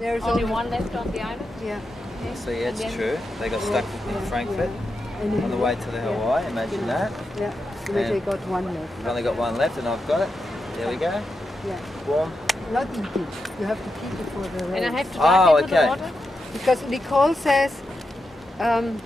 There's Only one left on the island. Yeah. So yeah, it's then- true. They got stuck in Frankfurt And on the way to the Hawaii. Imagine that. Yeah. So And- they got one left. I've only got one left, and I've got it. There we go. Yeah. Warm. Not eating. You have to keep it for the race. And I have to Oh, dive into okay. the water. Because Nicole says, um,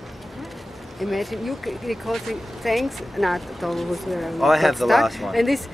imagine you Nicole says thanks. Not was where I, I have got the stuck. last one. And this,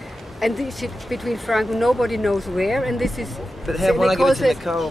and this shit between Frank, nobody knows where. And this is. But so how, when I give it to Nicole,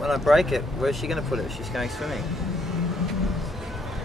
when I break it, where's she going to put it? She's going swimming.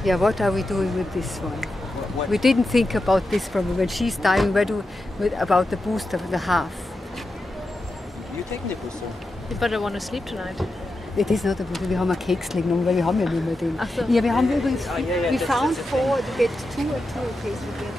Yeah, what are we doing with this one? What, what? We didn't think about this problem when she's diving. Where do with about the booster, the half? You taking the booster? But I want to sleep tonight. It is not a booster. Wir haben einen Keks genommen, weil wir haben ja nicht mehr den. Ach so. Ja, wir haben übrigens. Oh, yeah, yeah, we that's- found that's four to get two or two in case we get.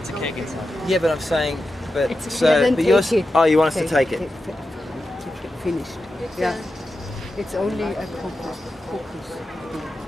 It's a keg inside. Yeah, but I'm saying, but It's so, Yeah, then but yours. it. Oh, you want us to Take- take it? take- take- Finished. It's Yeah. a It's only a cocos. cocos.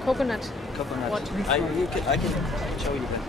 coconut. Coconut. What? I, you can, I can show you that.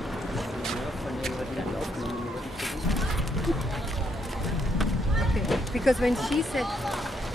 Okay. Because when she said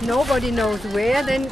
nobody knows where, then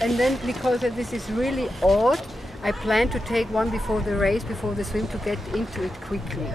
and then because this is really odd, I plan to take one before the race, before the swim, to get into it quickly.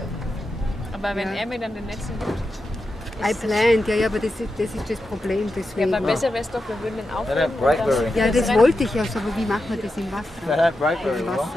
Aber wenn Ja. er mir dann den letzten gibt. I planned, ja, ja, aber das ist das, ist das Problem Ja, deswegen. aber besser wäre es doch, wir würden den very. Ja, das wollte ich ja, so, aber wie macht man das im Wasser? Im. Wasser.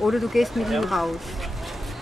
Oder du gehst mit ihm raus.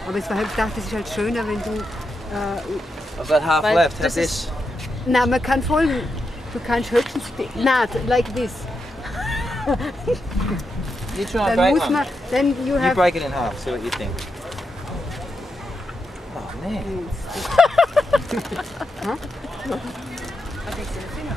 Aber es war halt, ich dachte, es ist halt schöner, wenn du. Äh, I've got half left. Have das this. ist- na, man kann folgen. Du kannst höchstens. Not like this. You try and Dann break muss one. man. Then you You break it in half. See what you think. Oh man.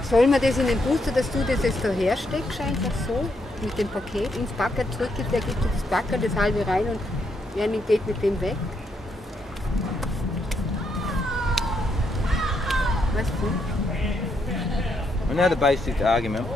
Sollen wir das in den Booster, dass du das jetzt da hersteckst, einfach so, mit dem Paket ins Backer zurückgibst, der gibt dir das Backer, das halbe rein und er geht mit dem weg? Weißt du? We know the basic argument.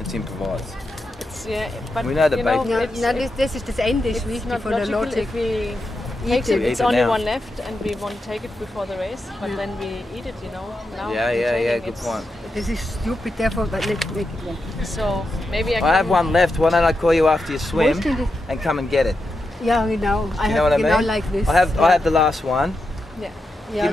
It's improvised. It's, yeah, but, We know the you know, basic- Ja, it's, na, das, das ist das Ende, ist it's wichtig not von der logical Logik. If take it, it. it's it only now. one left and we want to take it before the race, but then we eat it, you know. Now Yeah, yeah, yeah. Good it's- point. Das ist stupid, therefore, but let's make it one. So maybe I, I have one left. Why don't I call you after you swim ist denn das? and come and get it? Ja, genau. I You know have, what I genau mean? like this. I have ja. I have the last one. Yeah. ja, Give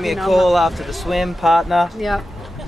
me a genau. call after the swim, partner. Ja,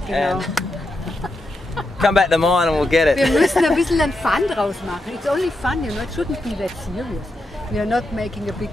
genau. And come back to mine and we'll get Wir it. müssen ein bisschen ein Fun draus machen. It's only fun, you know. It shouldn't be that serious. We are not making a big.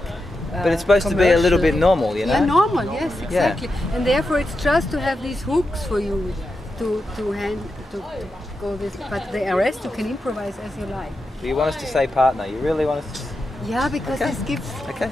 But it's supposed to be a little bit normal, you know. Yeah, normal. Yes, exactly. And therefore, it's just to have these hooks for you to to hand to, to go this. But the rest you can improvise as you like. Do you want us to say partner? You really want us to? Yeah, because Okay. this gives. Okay.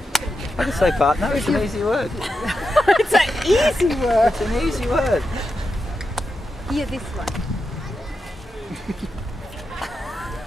I can say partner. It's an easy word. it's an easy word. It's an easy word. Here, this one.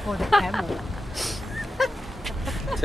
for the camera.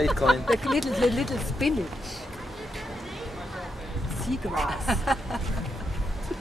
Teeth clean. The little, the little spinach. Seagrass.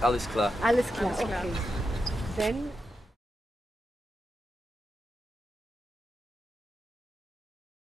Alles klar. Alles klar, okay. Then